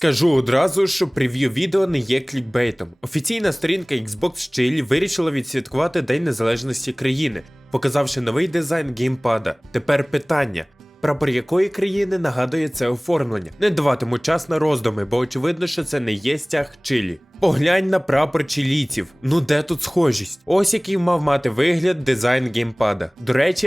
Скажу одразу, що прев'ю відео не є клікбейтом. Офіційна сторінка Xbox Chile вирішила відсвяткувати День Незалежності країни, показавши новий дизайн геймпада. Тепер питання. Прапор якої країни нагадує це оформлення? Не даватиму час на роздуми, бо очевидно, що це не є стяг Чилі. Поглянь на прапор чилійців. Ну де тут схожість? Ось який мав мати вигляд дизайн геймпада. До речі,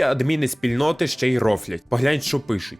адміни спільноти ще й рофлять. Поглянь, що пишуть.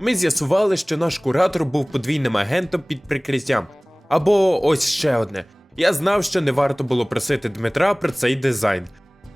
Ми з'ясували, що наш куратор був подвійним агентом під прикриттям. Або ось ще одне. Я знав, що не варто було просити Дмитра про цей дизайн.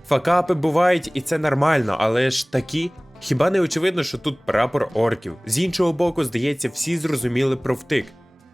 Факапи бувають, і це нормально, але ж такі. Хіба не очевидно, що тут прапор орків? З іншого боку, здається, всі зрозуміли про втик.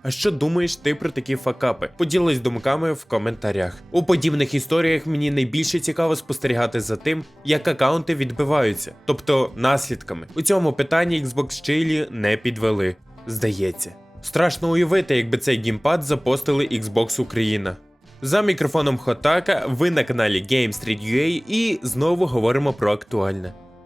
А що думаєш ти про такі факапи? Поділись думками в коментарях. У подібних історіях мені найбільше цікаво спостерігати за тим, як аккаунти відбиваються, тобто наслідками. У цьому питанні Xbox Chile не підвели, здається. Страшно уявити, якби цей геймпад запостили Xbox Україна. За мікрофоном Хотака, ви на каналі GameStreet.ua і знову говоримо про актуальне.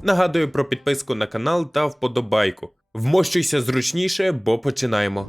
Нагадую про підписку на канал та вподобайку. Вмощуйся зручніше, бо починаємо.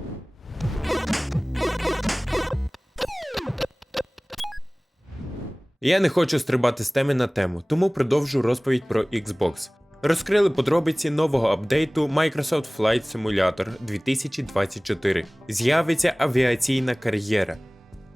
Я не хочу стрибати з теми на тему, тому продовжу розповідь про Xbox. Розкрили подробиці нового апдейту Microsoft Flight Simulator 2024. З'явиться авіаційна кар'єра,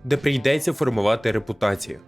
де прийдеться формувати репутацію.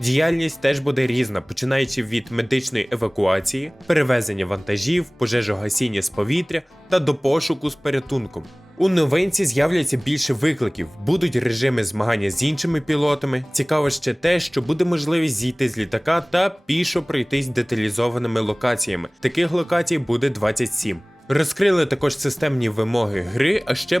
Діяльність теж буде різна, починаючи від медичної евакуації, перевезення вантажів, пожежогасіння з повітря та до пошуку з порятунком. У новинці з'являться більше викликів, будуть режими змагання з іншими пілотами. Цікаво ще те, що буде можливість зійти з літака та пішо пройтись деталізованими локаціями. Таких локацій буде 27. Розкрили також системні вимоги гри, а ще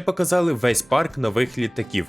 показали весь парк нових літаків.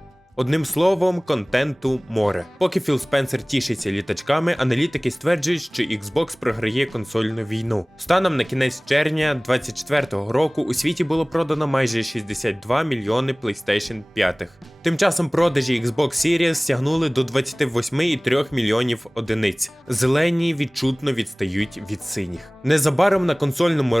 Одним словом, контенту море. Поки Філ Спенсер тішиться літачками, аналітики стверджують, що Xbox програє консольну війну. Станом на кінець червня 2024 року у світі було продано майже 62 мільйони PlayStation 5. Тим часом продажі Xbox Series сягнули до 28,3 мільйонів одиниць. Зелені відчутно відстають від синіх. Незабаром на консольному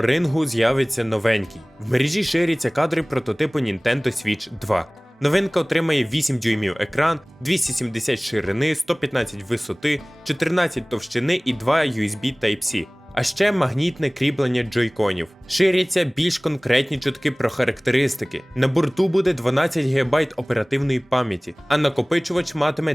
рингу з'явиться новенький. В мережі ширяться кадри прототипу Nintendo Switch 2. Новинка отримає 8 дюймів екран, 270 ширини, 115 висоти, 14 товщини і 2 USB Type-C. А ще магнітне кріплення джойконів. Ширяться більш конкретні чутки про характеристики. На борту буде 12 ГБ оперативної пам'яті, а накопичувач матиме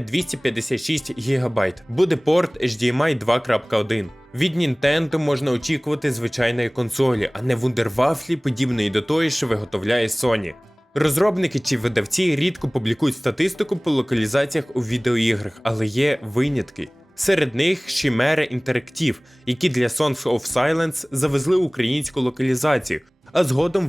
256 ГБ. Буде порт HDMI 2.1. Від Nintendo можна очікувати звичайної консолі, а не вундервафлі, подібної до тої, що виготовляє Sony. Розробники чи видавці рідко публікують статистику по локалізаціях у відеоіграх, але є винятки. Серед них Chimera Interactive, які для Songs of Silence завезли українську локалізацію, а згодом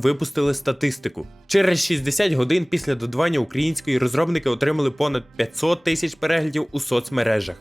випустили статистику. Через 60 годин після додавання української розробники отримали понад 500 тисяч переглядів у соцмережах.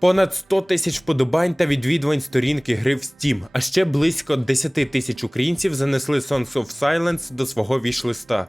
Понад 100 тисяч вподобань та відвідувань сторінки гри в Steam, а ще близько 10 тисяч українців занесли Songs of Silence до свого вішлиста.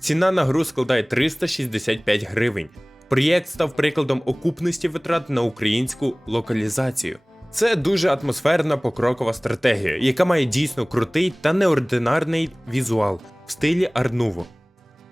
Ціна на гру складає 365 гривень. Проєкт став прикладом окупності витрат на українську локалізацію. Це дуже атмосферна покрокова стратегія, яка має дійсно крутий та неординарний візуал в стилі Арнуво.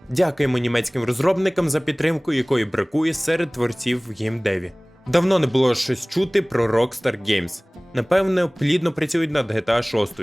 Дякуємо німецьким розробникам за підтримку, якої бракує серед творців в геймдеві. Давно не було щось чути про Rockstar Games. Напевно, плідно працюють над GTA 6.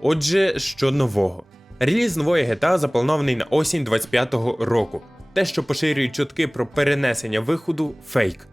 Отже, що нового? Реліз нової GTA запланований на осінь 25-го року. Те, що поширюють чутки про перенесення виходу, фейк.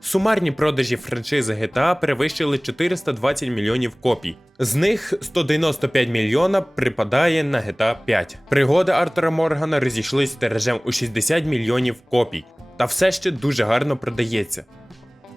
Сумарні продажі франшизи GTA перевищили 420 мільйонів копій. З них 195 мільйона припадає на GTA 5. Пригоди Артура Моргана розійшлись тиражем у 60 мільйонів копій, та все ще дуже гарно продається.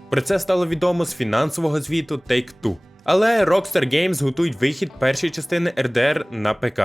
Про це стало відомо з фінансового звіту Take-Two. Але Rockstar Games готують вихід першої частини RDR на ПК.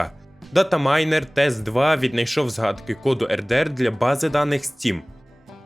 Dataminer Test 2 віднайшов згадки коду RDR для бази даних Steam.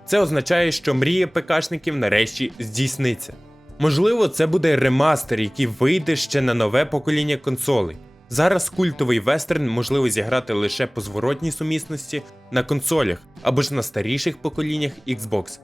Це означає, що мрія ПКшників нарешті здійсниться. Можливо, це буде ремастер, який вийде ще на нове покоління консолей. Зараз культовий вестерн можливо зіграти лише по зворотній сумісності на консолях або ж на старіших поколіннях Xbox.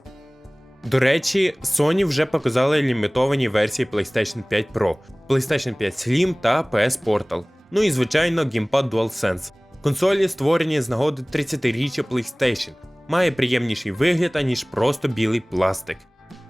До речі, Sony вже показали лімітовані версії PlayStation 5 Pro, PlayStation 5 Slim та PS Portal. Ну і звичайно геймпад DualSense. Консолі створені з нагоди 30-річчя PlayStation, має приємніший вигляд, аніж просто білий пластик.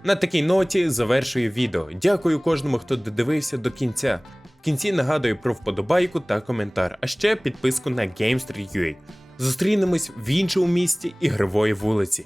На такій ноті завершую відео. Дякую кожному, хто додивився до кінця. В кінці нагадую про вподобайку та коментар, а ще підписку на Gamester.ua. Зустрінемось в іншому місті ігрової вулиці.